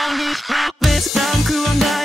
Love is love is drunk on the